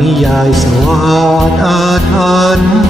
แห่งนิยายสวัสดอาถรรพ์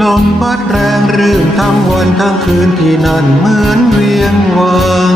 ลมพัดแรงรื่นทั้งวันทั้งคืนที่นั่นเหมือนเวียงวัง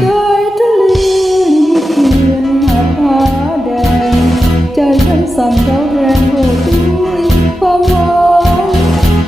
ชายทะเลลิเพียงหาดผาแดง ใจฉันสั่นเราแรงโหดด้วยความหวัง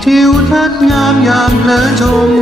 ทิวทัศน์งามยามเพลอชมล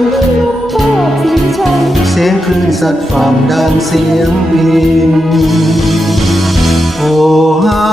มภาพสีชัน เสียงคลื่นสัดฝั่งดังเสียงพิน โอ้หา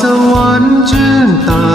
สวรรค์ชื่นตา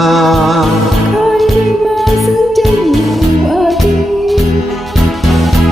ใครได้มาซึ่งใจอยู่อาจี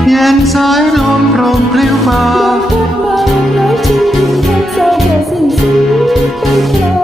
เย็นสายลมโปร่งพลิ้วฟ้าพัดมาแล้วชีวิตทั้งเศร้าก็สิ้นสูญไปคลา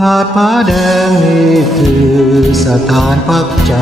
หาดผาแดงนี่คือสถานพักใจ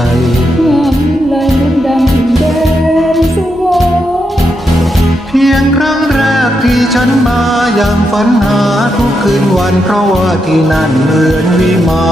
แรกที่ฉันมายามฝันหาทุกคืนวันเพราะว่าที่นั่นเหมือนวิมา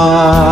น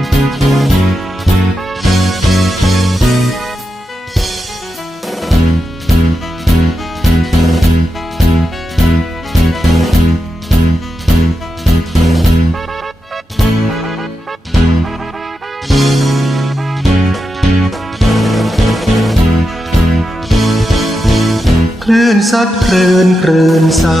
คลื่นซัดคลื่นคลื่นซา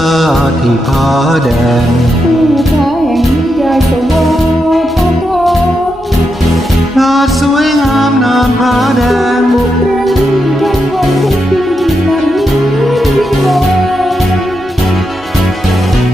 ที่ผาแดงผู้ค้าแห่งนิยายสวรรค์พระทองหาสวยงามนามผาแดงเรื่องทั้งวันทั้งคืนที่นั่นวิวา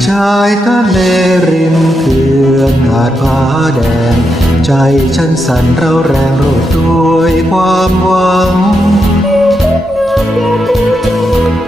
ชายทะเลริมเขื่อนหาดผาแดง ใจฉันสั่นเราแรงโรดด้วยความหวัง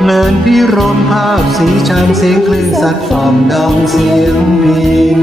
เพลินพิรมภาพสีชันเสียงคลื่นสัดฝั่งดังเสียงพิน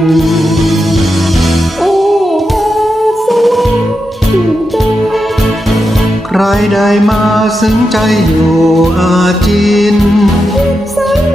ใครได้มาซึ้งใจอยู่อาจินสาง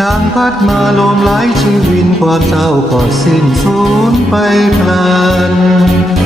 ดังพัดมาลมไหลชีวินความเศร้าก็สิ้นสูญไปพลัน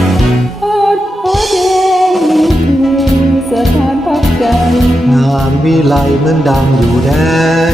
วิไลเหมือนดังอยู่แดน